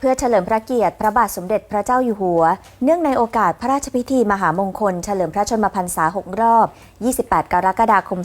เพื่อเฉลิมพระเกียรติพระบาทสมเด็จพระเจ้าอยู่หัว เนื่องในโอกาสพระราชพิธีมหามงคล เฉลิมพระชนมพรรษา 6 รอบ 28 กรกฎาคม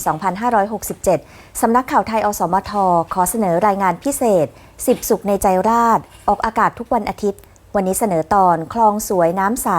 2567 สำนักข่าวไทยอสมท ขอเสนอรายงานพิเศษ 10 สุขในใจราษฎร์ออกอากาศทุกวันอาทิตย์ วันนี้เสนอตอนคลองสวยน้ำใส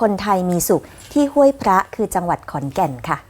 คนไทยมีสุขที่ห้วยพระคือจังหวัดขอนแก่นค่ะ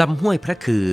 ลำห้วยพระคือ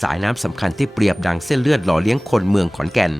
สายน้ำสำคัญที่เปรียบดังเส้นเลือดหล่อเลี้ยงคนเมืองขอนแก่น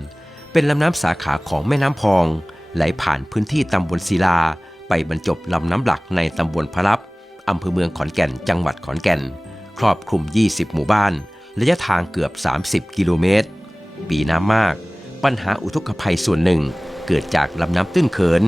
เป็นลำน้ำสาขาของแม่น้ำพอง ไหลผ่านพื้นที่ตำบลศิลา ไปบรรจบลำน้ำหลักในตำบลพระลับอำเภอเมืองขอนแก่น จังหวัดขอนแก่น ครอบคลุม 20 หมู่บ้าน ระยะทางเกือบ 30 กิโลเมตร ปีน้ำมาก ปัญหาอุทกภัยส่วนหนึ่ง เกิดจากลำน้ำตื้นเขิน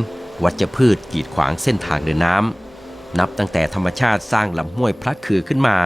วัชพืชกีดขวางเส้นทางเดินน้ำนับตั้งแต่ธรรมชาติสร้างลำห้วยพระคือขึ้นมา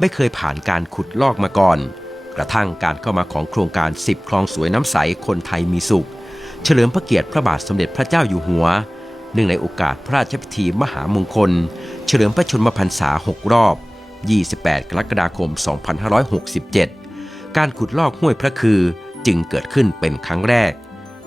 ไม่เคยผ่านการขุดลอกมาก่อน กระทั่งการเข้ามาของโครงการ 10 คลองสวยน้ำใสคนไทยมีสุข เฉลิมพระเกียรติพระบาทสมเด็จพระเจ้าอยู่หัวเนื่องในโอกาสพระราชพิธีมหามงคล เฉลิมพระชนมพรรษา 6 รอบ 28 กรกฎาคม 2567 การขุดลอกห้วยพระคือจึงเกิดขึ้นเป็นครั้งแรก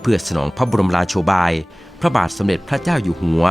เพื่อสนองพระบรมราโชบาย พระบาทสมเด็จพระเจ้าอยู่หัว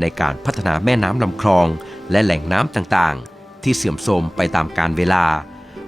ในการพัฒนาแม่น้ำลำคลอง และแหล่งน้ำต่าง ที่เสื่อมโทรมไปตามกาลเวลา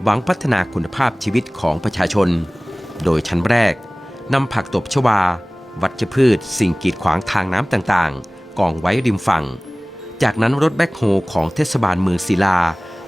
หวังพัฒนาคุณภาพชีวิตของประชาชน โดยชั้นแรกนำผักตบชวา วัชพืช สิ่งกีดขวางทางน้ำต่างๆ กองไว้ริมฝั่ง จากนั้นรถแบ็คโฮของเทศบาลเมืองศิลา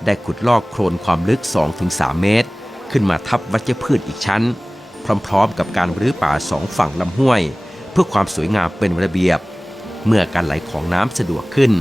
ได้ขุดลอกโคลนความลึก 2-3 เมตร ขึ้นมาทับวัชพืชอีกชั้น พร้อมๆ กับการรื้อป่าสองฝั่งลำห้วย เพื่อความสวยงามเป็นระเบียบ เมื่อการไหลของน้ำสะดวกขึ้น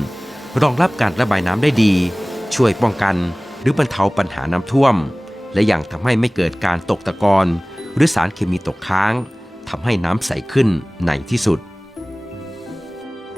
รองรับการระบายน้ำได้ดี ช่วยป้องกัน หรือบรรเทาปัญหาน้ำท่วม และยังทำให้ไม่เกิดการตกตะกอนหรือสารเคมีตกค้างทำให้น้ำใสขึ้นในที่สุด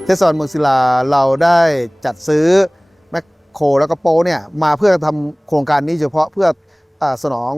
เทศบาลเมืองศิลาเราได้จัดซื้อแมคโครแล้วก็โปเนี่ยมาเพื่อทำโครงการนี้เฉพาะเพื่ออสนอง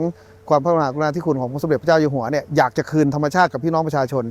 ความพระมหากรุณาธิคุณของพระสมเด็จพระเจ้าอยู่หัวเนี่ยอยากจะคืนธรรมชาติกับพี่น้องประชาชน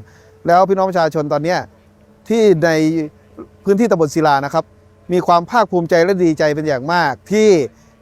แล้วพี่น้องประชาชนตอนนี้ที่ในพื้นที่ตำบลศิลานะครับ มีความภาคภูมิใจและดีใจเป็นอย่างมาก ที่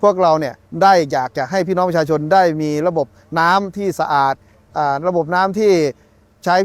พวกเราเนี่ยได้อยากจะให้พี่น้องประชาชนได้มีระบบน้ำที่สะอาดอ่าระบบน้ำที่ใช้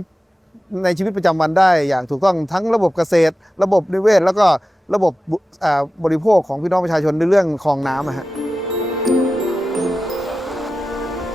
ในชีวิตประจำวันได้อย่างถูกต้องทั้งระบบเกษตร ระบบนิเวศ แล้วก็ระบบบุอ่าบริโภคของพี่น้องประชาชนในเรื่องคลองน้ำนะฮะ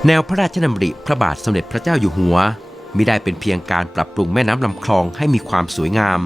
แนวพระราชดำริพระบาทสมเด็จพระเจ้าอยู่หัวมิได้เป็นเพียงการปรับปรุงแม่น้ำลำคลองให้มีความสวยงาม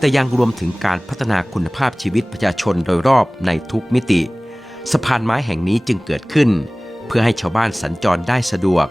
แต่ยังรวมถึงการพัฒนาคุณภาพชีวิตประชาชนโดยรอบในทุกมิติ สะพานไม้แห่งนี้จึงเกิดขึ้น เพื่อให้ชาวบ้านสัญจรได้สะดวก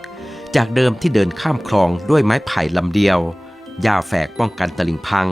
จากเดิมที่เดินข้ามคลองด้วยไม้ไผ่ลำเดียวหญ้าแฝกป้องกันตลิ่งพัง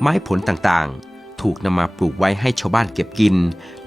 ไม้ผลต่างๆ ถูกนำมาปลูกไว้ให้ชาวบ้านเก็บกิน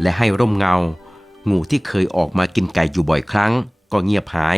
และให้ร่มเงา งูที่เคยออกมากินไก่อยู่บ่อยครั้ง ก็เงียบหาย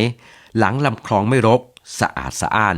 หลังลำคลองไม่รก สะอาดสะอ้าน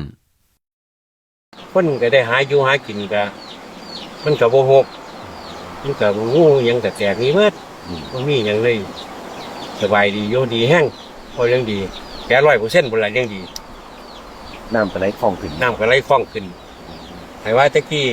คนก็ได้หาอยู่หากินก็ มันก็บ่ฮกมันก็บ่งูหยังแต่แตกนี่เบิดบ่มีหยังเลยสบายดีโยดีแห้งพอเรื่องดีแก่ร้อยเปอร์เซ็นต์บนหลายเรื่องดีน้ำไปไหลคลองถึงน้ำก็ไหลคล่องขึ้นให้ว่าแตะกี้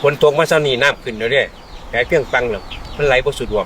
ฝนตกมาเช้านี้น้ำขึ้นแล้วเด้แต่เครื่องปังแล้วมันไหลบ่สะดวก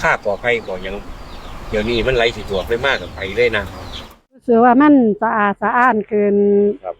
ค่าปลอดภัยบ่หยังเดี๋ยวนี้มันไหลสะดวกเลยมากกับไปเลยนะรู้สึกว่ามันสะอาดสะอ้านขึ้นครับ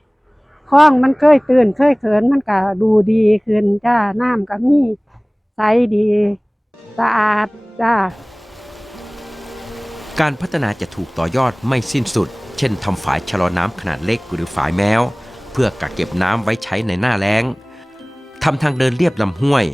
คลองมันเคยตื่นเคยเขินมันก็ดูดีขึ้นจ้าน้ำก็มีใสดีสะอาดจ้าการพัฒนาจะถูกต่อยอดไม่สิ้นสุด เช่นทำฝายชะลอน้ำขนาดเล็กหรือฝายแมว เพื่อกักเก็บน้ำไว้ใช้ในหน้าแล้งทำทางเดินเรียบลำห้วย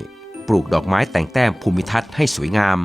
ปลูกดอกไม้แต่งแต้มภูมิทัศน์ให้สวยงาม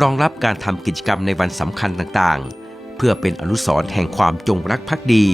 รองรับการทำกิจกรรมในวันสำคัญต่างๆ เพื่อเป็นอนุสรณ์แห่งความจงรักภักดี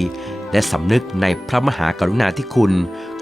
และสำนึกในพระมหากรุณาธิคุณ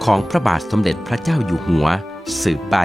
ของพระบาทสมเด็จพระเจ้าอยู่หัว สืบไป